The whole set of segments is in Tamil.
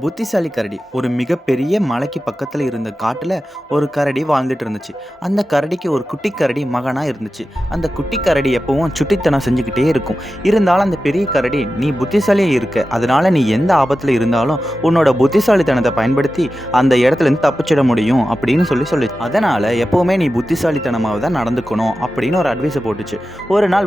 புத்திசாலி கரடி. ஒரு மிகப்பெரிய மலைக்கு பக்கத்தில் இருந்த காட்டில் ஒரு கரடி வாழ்ந்துட்டு இருந்துச்சு. அந்த கரடிக்கு ஒரு குட்டி கரடி மகனாக இருந்துச்சு. அந்த குட்டி கரடி எப்பவும் சுட்டித்தனம் செஞ்சுக்கிட்டே இருக்கும். இருந்தாலும் அந்த பெரிய கரடி நீ புத்திசாலியாக இருக்க. அதனால நீ எந்த ஆபத்தில் இருந்தாலும் உன்னோட புத்திசாலித்தனத்தை பயன்படுத்தி அந்த இடத்துல இருந்து தப்பிச்சிட முடியும் அப்படின்னு சொல்லி சொல்லிச்சு. அதனால் எப்போவுமே நீ புத்திசாலித்தனமாக தான் நடந்துக்கணும் அப்படின்னு ஒரு அட்வைஸை போட்டுச்சு. ஒரு நாள்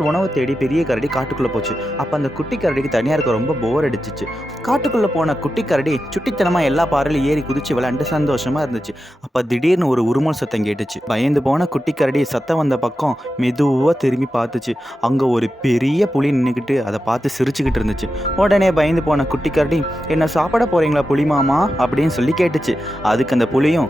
உணவு தேடி பெரிய கரடி காட்டுக்குள்ளே போச்சு. அப்போ அந்த குட்டி கரடிக்கு தனியாக இருக்க ரொம்ப போர் அடிச்சிச்சு. காட்டுக்குள்ளே போன குட்டி கரடி சுட்டித்தனமாக எல்லா பாறையிலும் ஏறி குதிச்சு விளையாண்டு சந்தோஷமாக இருந்துச்சு. அப்போ திடீர்னு ஒரு உருமல் சத்தம் கேட்டுச்சு. பயந்து போன குட்டி கரடி சத்தம் வந்த பக்கம் மெதுவாக திரும்பி பார்த்துச்சு. அங்கே ஒரு பெரிய புலி நின்றுக்கிட்டு அதை பார்த்து சிரிச்சுக்கிட்டு இருந்துச்சு. உடனே பயந்து போன குட்டி கரடி என்ன சாப்பிட போகிறீங்களா புலி மாமா? அப்படின்னு சொல்லி கேட்டுச்சு. அதுக்கு அந்த புலியும்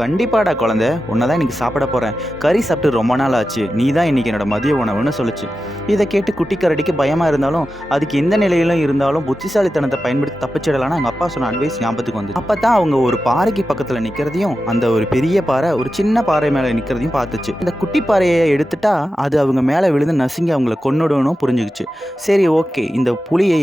கண்டிப்பாடா குழந்தை உன்னை தான் இன்னைக்கு சாப்பிட போகிறேன் கறி சாப்பிட்டு ரொம்ப நாள் ஆச்சு. நீ தான் இன்னைக்கு என்னோட மதிய உணவுன்னு சொல்லுச்சு. இதை கேட்டு குட்டி கரடிக்கு பயமாக இருந்தாலும் அதுக்கு எந்த நிலையிலும் இருந்தாலும் புத்திசாலித்தனத்தை பயன்படுத்தி தப்பிச்சிடலான்னு எங்கள் அப்பா சொன்ன அட்வைஸ் ஞாபகத்துக்கு வந்து அப்போ தான் அவங்க ஒரு பாறைக்கு பக்கத்தில் நிற்கிறதையும் அந்த ஒரு பெரிய பாறை ஒரு சின்ன பாறை மேலே நிற்கிறதையும் பார்த்துச்சு. இந்த குட்டி பாறையை எடுத்துட்டா அது அவங்க மேலே விழுந்து நசுங்கி அவங்கள கொண்டுடணும் புரிஞ்சுக்கிச்சு. சரி ஓகே. இந்த புலியை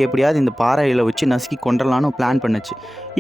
எப்படியாவது இந்த பாறையில் வச்சு நசுக்கி கொண்டுடலான்னு பிளான் பண்ணுச்சு.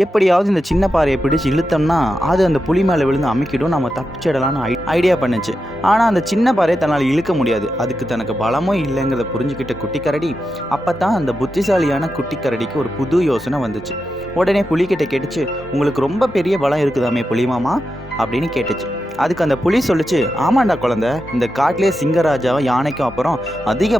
எப்படியாவது இந்த சின்ன பாறையை பிடிச்சு இழுத்தோம்னா அது அந்த புலி மேலே விழுந்து அமைக்கிடும் நம்ம தப்பிச்சிடலான்னு ஐ ஐடியா பண்ணுச்சு. ஆனால் அந்த சின்ன பாறையை தன்னால் இழுக்க முடியாது. அதுக்கு தனக்கு பலமும் இல்லைங்கிறத புரிஞ்சுக்கிட்ட குட்டி கரடி அப்போ தான் அந்த புத்திசாலியான குட்டி கரடிக்கு ஒரு புது யோசனை வந்துச்சு. உடனே புலிகிட்ட கேட்டுச்சு உங்களுக்கு ரொம்ப பெரிய பலம் இருக்குதாமே புலிமாமா அப்படின்னு கேட்டுச்சு. அதுக்கு அந்த புலி சொல்லிச்சு ஆமாண்டா குழந்தை இந்த காட்டிலே சிங்கராஜாவும் யானைக்கும் அப்புறம் அதிக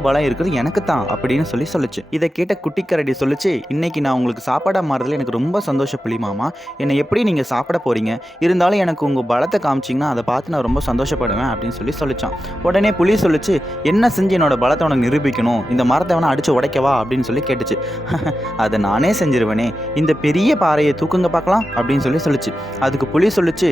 பலம் இருக்கிறது எனக்கு தான் அப்படின்னு சொல்லி சொல்லுச்சு. இதை கேட்ட குட்டிக்கரடி சொல்லிச்சு இன்னைக்கு நான் உங்களுக்கு சாப்பாடாக மாறதுல எனக்கு ரொம்ப சந்தோஷம் புலிமாமா என்னை எப்படி நீங்கள் சாப்பிட போறீங்க? இருந்தாலும் எனக்கு உங்கள் பலத்தை காமிச்சிங்கன்னா அதை பார்த்து நான் ரொம்ப சந்தோஷப்படுவேன் அப்படின்னு சொல்லி சொல்லிச்சான். உடனே புலி சொல்லிச்சு என்ன செஞ்சு என்னோட பலத்தை உனக்கு நிரூபிக்கணும்? இந்த மரத்தை வேணா அடிச்சு உடைக்கவா? அப்படின்னு சொல்லி கேட்டுச்சு. அதை நானே செஞ்சிருவேனே. இந்த பெரிய பாறையை தூக்குங்க பார்க்கலாம் அப்படின்னு சொல்லி சொல்லுச்சு. அதுக்கு புலி சொல்லுச்சு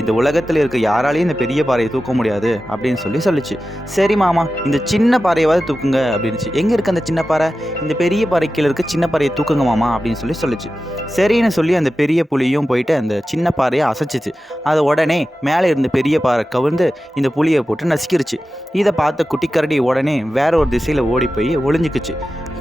இந்த உலகத்தில் இருக்க யாராலையும் இந்த பெரிய பாறையை தூக்க முடியாது அப்படின்னு சொல்லி சொல்லுச்சு. சரி மாமா இந்த சின்ன பாறையாவது தூக்குங்க அப்படின்னுச்சு. எங்கே இருக்க அந்த சின்ன பாறை? இந்த பெரிய பாறை கீழே இருக்க சின்ன பாறையை தூக்குங்க மாமா அப்படின்னு சொல்லி சொல்லுச்சு. சரின்னு சொல்லி அந்த பெரிய புலியும் போயிட்டு அந்த சின்ன பாறையை அசைச்சிச்சு. அதை உடனே மேலே இருந்த பெரிய பாறை கவிழ்ந்து இந்த புளியை போட்டு நசுக்கிருச்சு. இதை பார்த்த குட்டிக்கரடி உடனே வேற ஒரு திசையில் ஓடி போய் ஒளிஞ்சுக்குச்சு.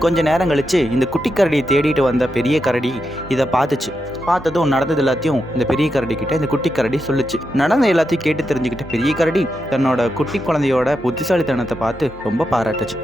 கொஞ்ச நேரம் கழிச்சு இந்த குட்டிக்கரடியை தேடிட்டு வந்த பெரிய கரடி இதை பார்த்துச்சு. பார்த்ததும் நடந்தது எல்லாத்தையும் இந்த பெரிய கரடி கிட்ட இந்த குட்டி கரடி சொல்லுச்சு. நடந்த எல்லாத்தையும் கேட்டு தெரிஞ்சுக்கிட்ட பெரிய கரடி தன்னோட குட்டி குழந்தையோட புத்திசாலித்தனத்தை பார்த்து ரொம்ப பாராட்டுச்சு.